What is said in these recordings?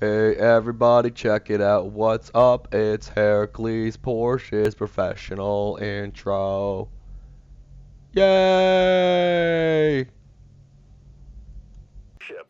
Hey everybody, check it out. What's up? It's Heracles Porsche's professional intro. Yay!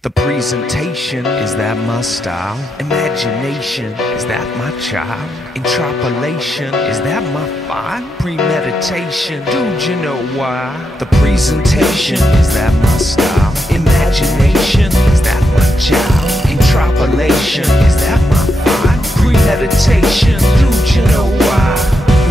The presentation, is that my style? Imagination, is that my child? Interpolation, is that my file? Premeditation, dude, you know why? The presentation, is that my style? Imagination, is that my child? Interpolation, is that my file? Premeditation, dude, you know why?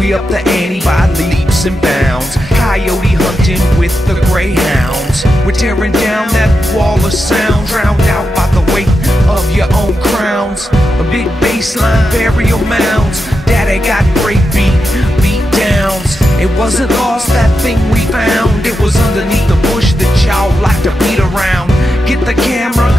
We up the ante by leaps and bounds. Coyote hunting with the greyhounds. We're tearing down that wall of sound, drowned out by the weight of your own crowns. A big baseline burial mounds. Daddy got great beat, beat downs. It wasn't lost, that thing we found. It was underneath the bush that y'all like to beat around.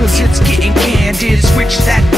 Cause it's getting candid. Switch that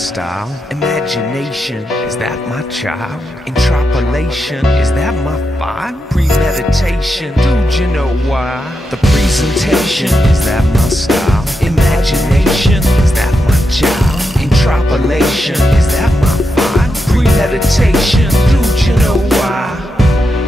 style? Imagination, is that my child? Interpolation, is that my file? Premeditation, dude, you know why? The presentation, is that my style? Imagination, is that my child? Interpolation, is that my file? Premeditation, dude, you know why?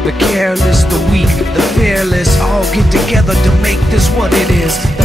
The careless, the weak, the fearless all get together to make this what it is.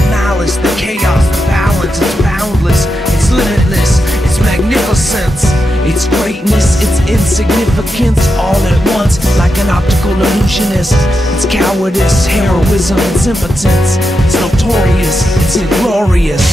It's heroism, it's impotence, it's notorious, it's inglorious.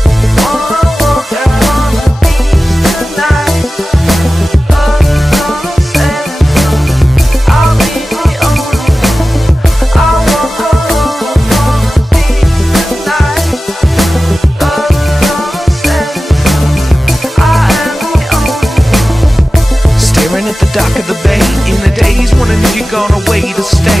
Stay.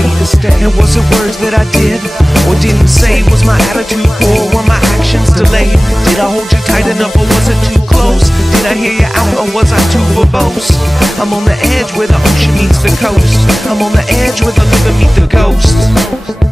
And was it words that I did or didn't say? Was my attitude poor? Were my actions delayed? Did I hold you tight enough or was it too close? Did I hear you out or was I too verbose? I'm on the edge where the ocean meets the coast. I'm on the edge where the living meet the ghost.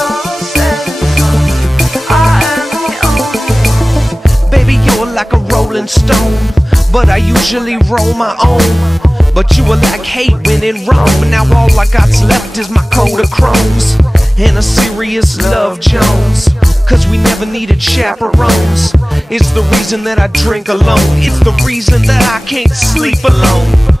Rolling stone, but I usually roll my own. But you were like hate when in Rome. Now all I got's left is my coat of chromes and a serious love Jones. Cause we never needed chaperones. It's the reason that I drink alone. It's the reason that I can't sleep alone.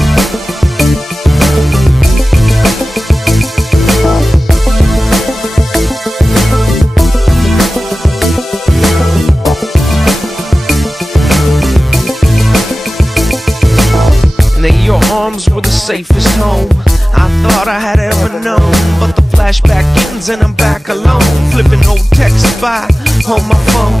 Arms were the safest home I thought I had ever known. But the flashback ends and I'm back alone. Flipping old texts by on my phone.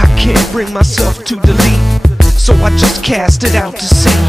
I can't bring myself to delete. So I just cast it out to sea.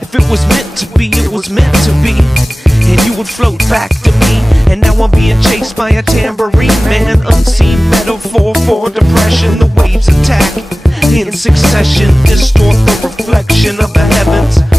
If it was meant to be, it was meant to be. And you would float back to me. And now I'm being chased by a tambourine man. Unseen metaphor for depression. The waves attack in succession. Distort the reflection of the heavens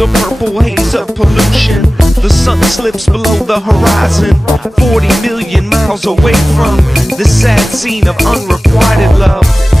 the purple haze of pollution. The sun slips below the horizon, 40 million miles away from the sad scene of unrequited love.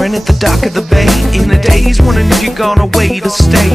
Staring at the dock of the bay in a daze, wondering if you're gone away to stay.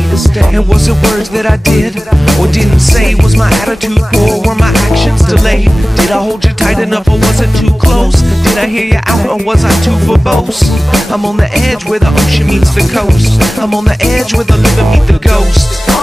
And was it words that I did or didn't say? Was my attitude poor? Were my actions delayed? Did I hold you tight enough or was it too close? Did I hear you out or was I too verbose? I'm on the edge where the ocean meets the coast. I'm on the edge where the living meet the ghosts.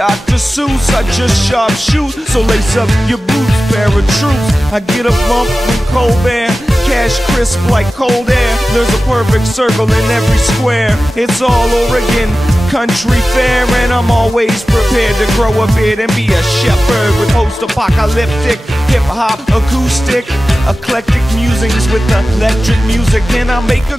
Dr. Seuss. I just sharp shoot, so lace up your boots, pair of troops. I get a bump from Colbert. Cash crisp like cold air. There's a perfect circle in every square. It's all Oregon country fair, and I'm always prepared to grow a beard and be a shepherd with post-apocalyptic hip hop, acoustic, eclectic musings with electric music. And I make a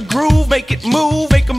groove, make it move, make a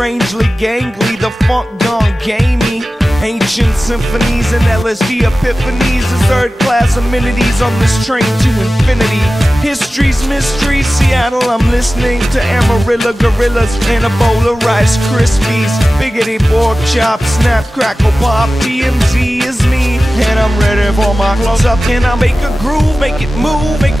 strangely gangly, the funk gone gamey. Ancient symphonies and LSD epiphanies as third class amenities on this train to infinity. History's mystery, Seattle, I'm listening to Amarilla gorillas and of Rice Krispies. Biggity pork chop, snap, crackle, pop, DMZ is me. And I'm ready for my close up. And I make a groove, make it move, make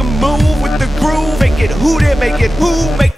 a move with the groove, make it hoot it, make it who, make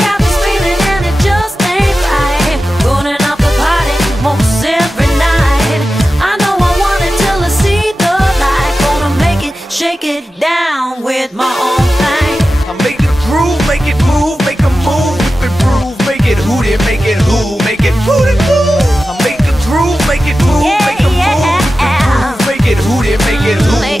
down with my own thing. I make it groove, make it move, make a move Whip it, groove. Make it hootie, make it who, make it hootie move. I make the groove, make it move, yeah, make a yeah, move Whip it, groove. Make it hootie, make it who.